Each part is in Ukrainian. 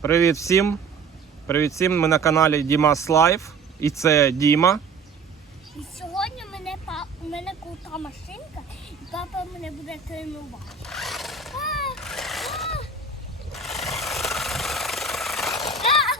Привіт всім! Привіт всім! Ми на каналі Дімас Лайф. І це Діма. І сьогодні мене у мене крута машинка, і папа мене буде тренувати. А, а. А!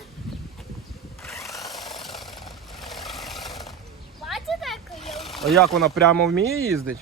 Бачите, як я А як вона прямо вміє їздити?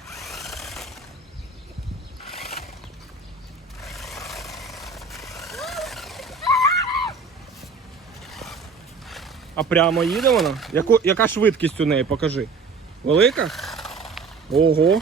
А прямо їде вона? Яку, яка швидкість у неї? Покажи. Велика? Ого.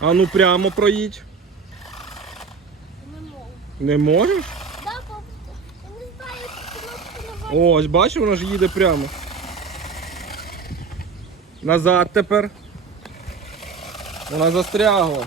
А ну прямо проїдь. не можу. Не можеш? Да, папа, я не знаю, кнопку нажати. Ось, бачиш, вона ж їде прямо. Назад тепер. Вона застрягла.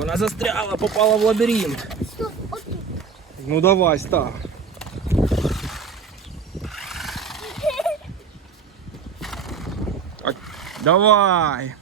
Вона застряла, попала в лабіринт. Стоп, отут. Ну давай, став. Давай.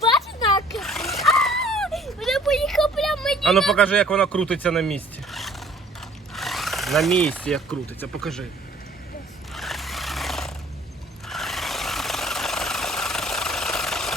Бачите, так? А, Вона поїхала прямо мені. А ну покажи, як вона крутиться на місці. На місці як крутиться, покажи.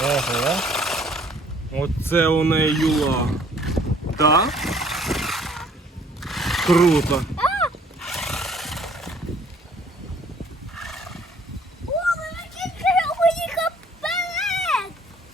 Ого. Оце у неї юла. Так? Круто.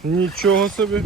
Нічого собі.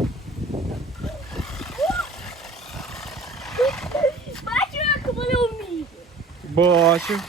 Бачу, як вона вміє. Бачу.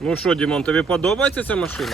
Ну що, Дімон, тобі подобається ця машина?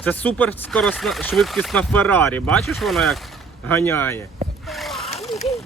Це супер скоросна швидкісна Феррарі. Бачиш вона як ганяє?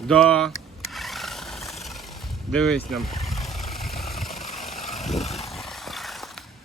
Да. Дивись нам.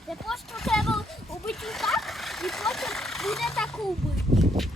Це просто треба убити так, і потім буде так убити.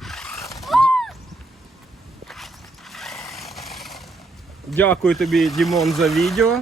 Дякую тобі, Дімон, за відео.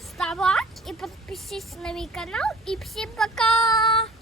Ставай і підпишись на мій канал. І всім пока!